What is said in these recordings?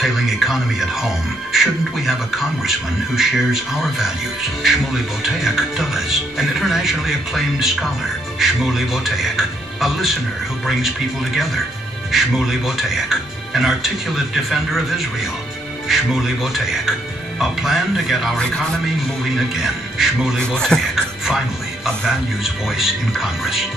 failing economy at home, shouldn't we have a congressman who shares our values? Shmuley Boteach does. An internationally acclaimed scholar, Shmuley Boteach. A listener who brings people together, Shmuley Boteach. An articulate defender of Israel, Shmuley Boteach. A plan to get our economy moving again, Shmuley Boteach. Finally, a values voice in Congress.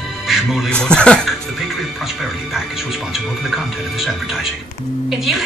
Shmuley Boteach. the Patriot Prosperity PAC is responsible for the content of this advertising. If you have